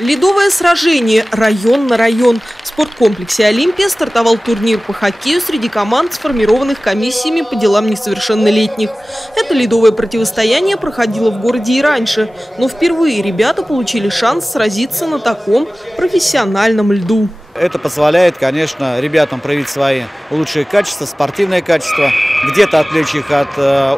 Ледовое сражение район на район. В спорткомплексе «Олимпия» стартовал турнир по хоккею среди команд, сформированных комиссиями по делам несовершеннолетних. Это ледовое противостояние проходило в городе и раньше, но впервые ребята получили шанс сразиться на таком профессиональном льду. Это позволяет, конечно, ребятам проявить свои лучшие качества, спортивное качество, где-то отвлечь их от э,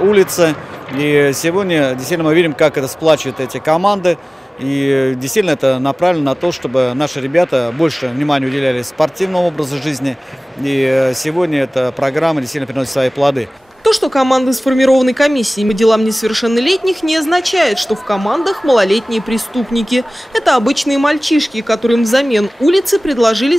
улицы. И сегодня действительно мы видим, как это сплачивает эти команды. И действительно это направлено на то, чтобы наши ребята больше внимания уделяли спортивному образу жизни. И сегодня эта программа действительно приносит свои плоды. То, что команды сформированы комиссией по делам несовершеннолетних, не означает, что в командах малолетние преступники. Это обычные мальчишки, которым взамен улицы предложили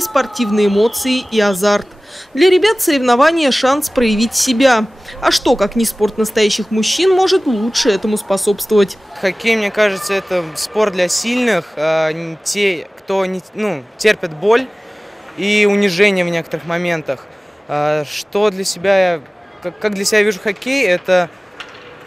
спортивные эмоции и азарт. Для ребят соревнования – шанс проявить себя. А что, как не спорт настоящих мужчин, может лучше этому способствовать? Хоккей, мне кажется, это спорт для сильных, а те, кто не, ну, терпит боль и унижение в некоторых моментах. А что для себя как, как для себя вижу хоккей, это,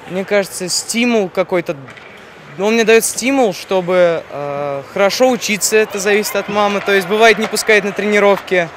мне кажется, стимул какой-то. Он мне дает стимул, чтобы э, хорошо учиться, это зависит от мамы. То есть бывает не пускает на тренировки.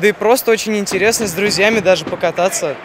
Да и просто очень интересно с друзьями даже покататься.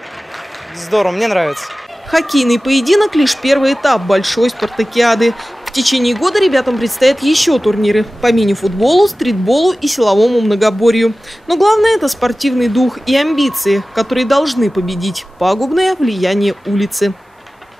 Здорово, мне нравится. Хоккейный поединок – лишь первый этап большой спартакиады. В течение года ребятам предстоят еще турниры по мини-футболу, стритболу и силовому многоборью. Но главное – это спортивный дух и амбиции, которые должны победить пагубное влияние улицы.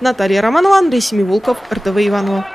Наталья Романова, Андрей Семиволков, РТВ Иванова.